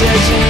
decision